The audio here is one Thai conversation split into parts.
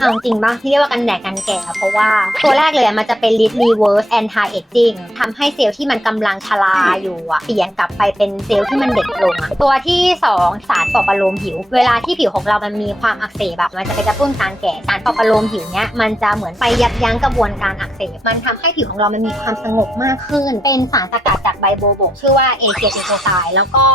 เอาจริงปะที่เรียกว่ากันแดดกันแก่เพราะว่าตัวแรกเลยอะมันจะเป็น lid reverse anti aging ทำให้เซลล์ที่มันกำลังชราอยู่อะเปลี่ยนกลับไปเป็นเซลล์ที่มันเด็กลงอะตัวที่2สารปลอบประโลมผิว เวลาที่ผิวของเรามันมีความอักเสบแบบมันจะไปกระตุ้นการแก่สารปลอบประโลมผิวเนี้ยมันจะเหมือนไปยับยั้งกระบวนการอักเสบมันทำให้ผิวของเรามันมีความสงบมากขึ้น เป็นสารสกัดจากใบโบวบกชื่อว่าเอเชียติโคไซแล้วก็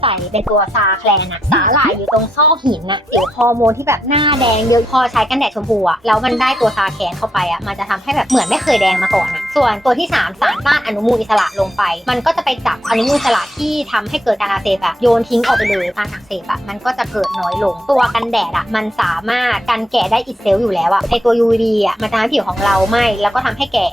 ใส่เป็นตัวซาแคลนอะสาหร่ายอยู่ตรงซอกหินอะสิวฮอร์โมนที่แบบหน้าแดงเยอะพอใช้กันแดดชมพูอะแล้วมันได้ตัวซาแคนเข้าไปอะมันจะทำให้แบบเหมือนไม่เคยแดงมาก่อนอะ ส่วนตัวที่ 3 สารต้านอนุมูลอิสระลงไป มันก็จะไปจับอนุมูลอิสระที่ทำให้เกิดการอักเสบอะโยนทิ้งออกไปเลยการอักเสบอะมันก็จะเกิดน้อยลง ตัวกันแดดอะมันสามารถกันแก่ได้อีกเซลล์อยู่แล้วอะไอตัว UVB อะมันจะทำให้ผิวของเราไหมแล้วก็ทำให้แก่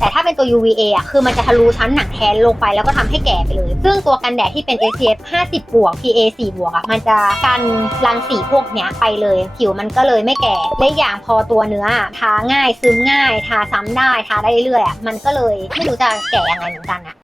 แต่ถ้าเป็นตัว UVA อะคือมันจะทะลุชั้นหนังแทนลงไปแล้วก็ทำให้แก่ไปเลย ซึ่งตัวกันแดดที่เป็น SPF 50บวก PA 4บวกอะมันจะกันรังสีพวกเนี้ยไปเลย ผิวมันก็เลยไม่แก่และอย่างพอตัวเนื้อทาง่ายซึมง่าย ทาซ้ำได้ทาได้เรื่อยๆอะมันก็เลยไม่รู้จะแก่ยังไงเหมือนกันอะ